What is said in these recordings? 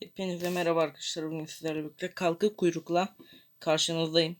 Hepinize merhaba arkadaşlar. Bugün sizlerle birlikte kalkıp kuyrukla karşınızdayım.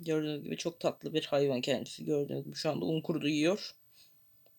Gördüğünüz gibi çok tatlı bir hayvan kendisi. Gördüğünüz gibi şu anda un kurdu yiyor.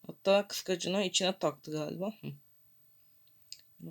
Hatta kıskacını içine taktı galiba.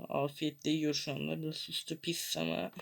Afiyetle yiyor şu anda. Biraz üstü pis ama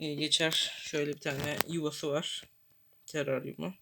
e, geçer. Şöyle bir tane yuvası var. Teraryumu.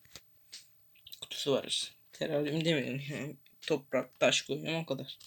Kutusu var. Teraryum demeyelim. Yani toprak, taş koyuyorum o kadar.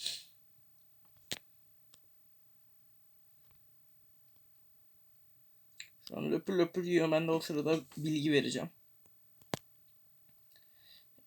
Şu an löpür löpür yiyor. Ben de o sırada bilgi vereceğim.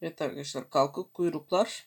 Evet arkadaşlar kalkık kuyruklar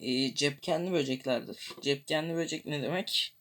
e, cepkenli böceklerdir. Cepkenli böcek ne demek?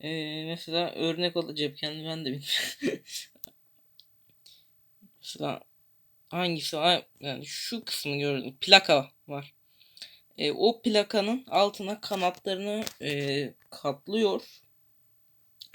E, mesela örnek olarak cepkenli ben de bilmiyorum. mesela hangisi var? Yani şu kısmı gördüm. Plaka var. E, o plakanın altına kanatlarını e, katlıyor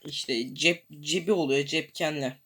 işte cep cebi oluyor cepkenle.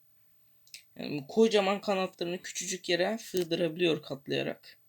Yani kocaman kanatlarını küçücük yere sığdırabiliyor katlayarak.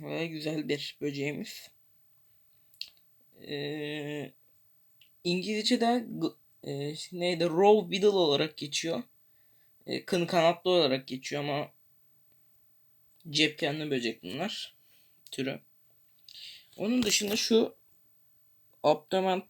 Ve güzel bir böceğimiz. Ee, İngilizce'de e, neydi? Row Beetle olarak geçiyor. E, kın kanatlı olarak geçiyor ama cepkenli böcek bunlar türü. Onun dışında şu abdomen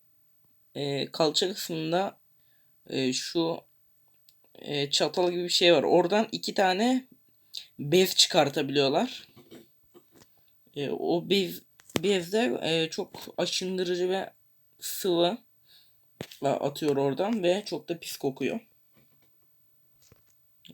e, kalça kısmında e, şu e, çatal gibi bir şey var. Oradan iki tane bez çıkartabiliyorlar. E, o bez bezde e, çok aşındırıcı ve sıvı atıyor oradan ve çok da pis kokuyor.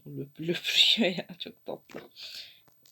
Löp löpürüyor ya çok tatlı.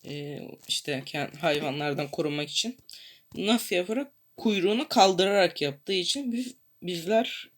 E, işte hayvanlardan korumak için nasıl yaparak kuyruğunu kaldırarak yaptığı için biz bizler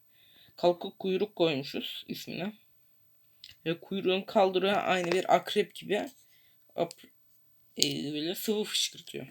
kalkıp kuyruk koymuşuz ismine. Ve kuyruğun kaldırıyor aynı bir akrep gibi e, böyle sıvı fışkırtıyor.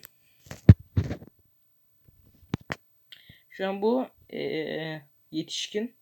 Şu an bu e, yetişkin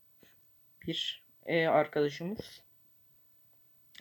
bir e, arkadaşımız.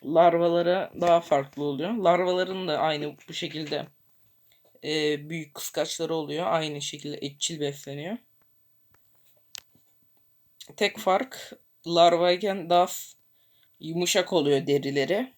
Larvaları daha farklı oluyor. Larvaların da aynı bu şekilde e, büyük kıskaçları oluyor. Aynı şekilde etçil besleniyor. Tek fark larvayken daha yumuşak oluyor derileri.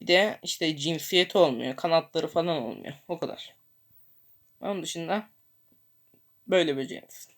Bir de işte cinsiyeti olmuyor. Kanatları falan olmuyor. O kadar. Onun dışında böyle böceğimiz.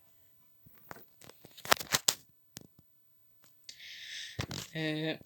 Ee,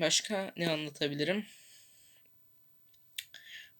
başka ne anlatabilirim?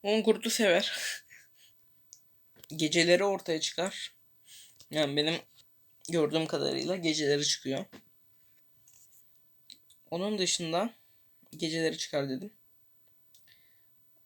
On kurdu sever. Geceleri ortaya çıkar. Yani benim gördüğüm kadarıyla geceleri çıkıyor. Onun dışında geceleri çıkar dedim.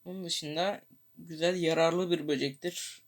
Onun dışında güzel yararlı bir böcektir.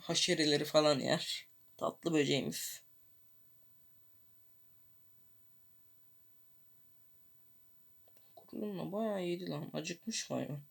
Haşereleri falan yer. Tatlı böceğimiz. Kurulumla bayağı yedi lan. Acıkmış hayvan.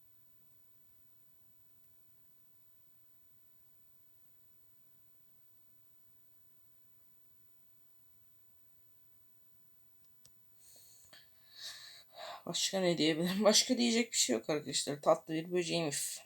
Başka ne diyebilirim? Başka diyecek bir şey yok arkadaşlar. Tatlı bir böceğimiz.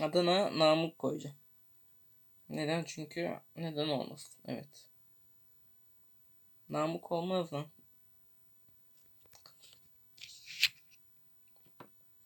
Adına Namık koyacağım. Neden? Çünkü neden olmasın? Evet. Namık olmaz lan.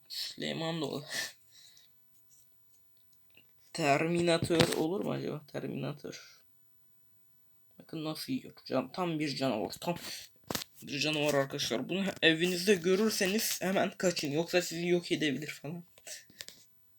Süleyman da olur. Terminator olur mu acaba? Terminator. Bakın nasıl yiyor. Can, tam bir canavar. Tam canavar arkadaşlar. Bunu evinizde görürseniz hemen kaçın. Yoksa sizi yok edebilir falan.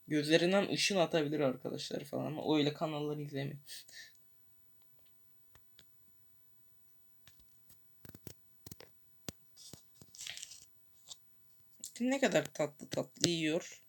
Gözlerinden ışın atabilir arkadaşlar falan. Öyle kanalları izlemeyin. ne kadar tatlı tatlı yiyor.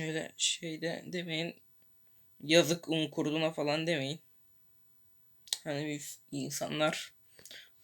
Öyle şeyde demeyin. Yazık un kurduğuna falan demeyin hani biz insanlar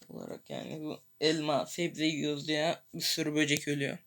olarak yani bu elma, sebze yiyoruz diye bir sürü böcek ölüyor.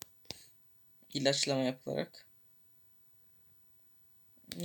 İlaçlama yapılarak.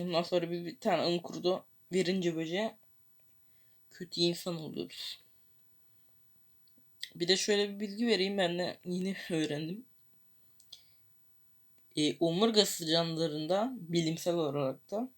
Ondan sonra bir, bir tane ın kurdu verince böceğe kötü insan oluyoruz. Bir de şöyle bir bilgi vereyim ben de yeni öğrendim. E, omurga sıcanlarında bilimsel olarak da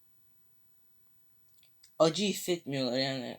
acı hissetmiyorlar yani.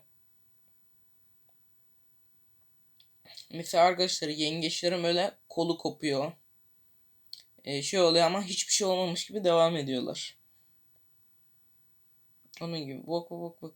Mesela arkadaşlar yengeçlerim öyle kolu kopuyor. Ee, şey oluyor ama hiçbir şey olmamış gibi devam ediyorlar. Onun gibi bak bak bak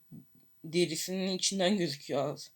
derisinin içinden gözüküyor ağzı.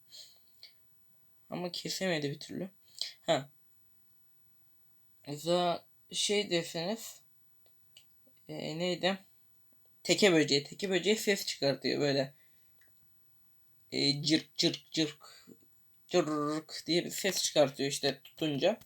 Ama kesemedi bir türlü. Ha. Za şey deseniz e, neydi? Teke böceği. Teke böceği ses çıkartıyor böyle. E, cırk cırk cırk cırk diye bir ses çıkartıyor işte tutunca.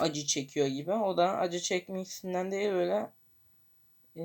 Acı çekiyor gibi. O da acı çekmesinden değil böyle e,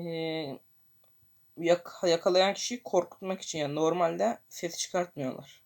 yak yakalayan kişiyi korkutmak için yani normalde ses çıkartmıyorlar.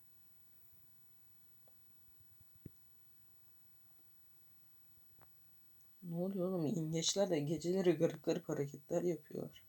Ne oluyor oğlum? İngeçler de geceleri garip garip hareketler yapıyorlar.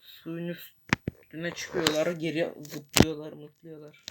Suyun üstüne çıkıyorlar, geri zıplıyorlar, mıtlıyorlar.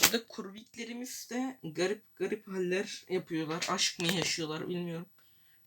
Burada kurbiklerimiz de garip garip haller yapıyorlar. Aşk mı yaşıyorlar bilmiyorum.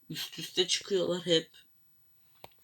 Üst üste çıkıyorlar hep.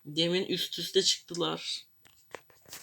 Demin üst üste çıktılar.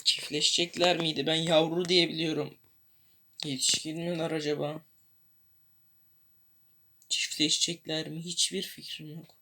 Çiftleşecekler miydi? Ben yavru diye biliyorum. Yetişkin miler acaba? Çiftleşecekler mi? Hiçbir fikrim yok.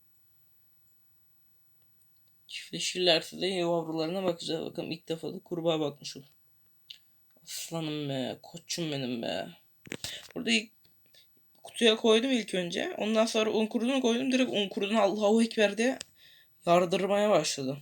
Çiftleşirlerse de yavrularına bakacağız. Bakalım ilk defa da kurbağa bakmış ol. Aslanım be. Koçum benim be. Burada ilk kutuya koydum ilk önce. Ondan sonra un kurudunu koydum. Direkt un kurudunu Allahu Ekber diye yardırmaya başladı.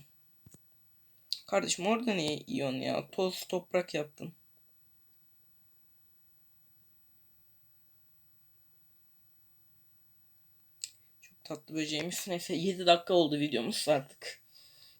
Kardeşim orada niye yiyorsun ya? Toz toprak yaptın. Çok tatlı böceğimiz. Neyse 7 dakika oldu videomuz artık.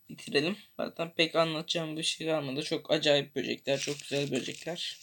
Bitirelim. Zaten pek anlatacağım bir şey kalmadı. Çok acayip böcekler. Çok güzel böcekler.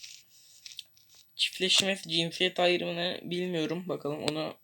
Çiftleşme cinsiyet ayrımını bilmiyorum. Bakalım onu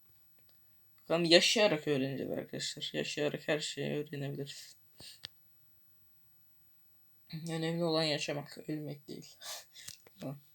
bakalım yaşayarak öğreneceğiz arkadaşlar. Yaşayarak her şeyi öğrenebiliriz. Önemli olan yaşamak, ölmek değil.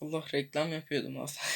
Allah reklam yapıyordum aslında.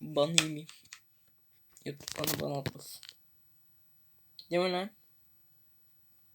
ban yemeyeyim. Bana bana atmasın. Değil mi lan?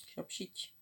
Şapşik.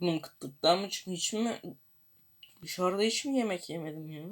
Oğlum kıtlıktan mı çıkmış hiç mi? Dışarıda hiç mi yemek yemedim ya?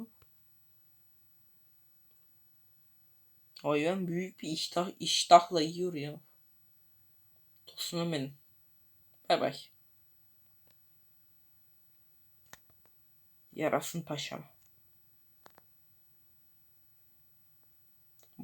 Hayvan büyük bir iştah, iştahla yiyor ya. Tosunum benim. Bay bay. Yarasın paşam.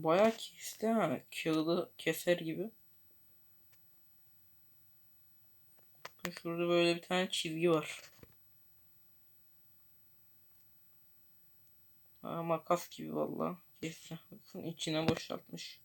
Bayağı kesti ha. Kağıdı keser gibi. Şurada böyle bir tane çizgi var. Ha, makas gibi valla. Kesti. Bakın içine boşaltmış.